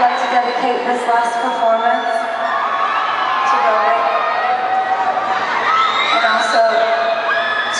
I'd like to dedicate this last performance to Robert and also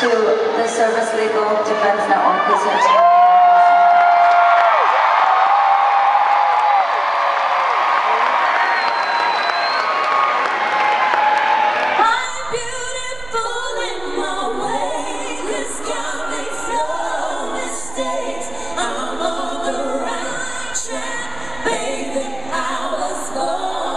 to the Service Legal Defense Network.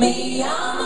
me on.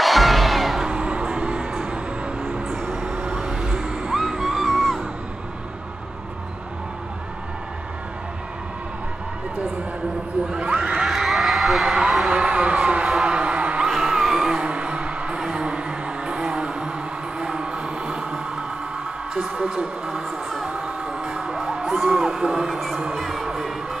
藤岡さん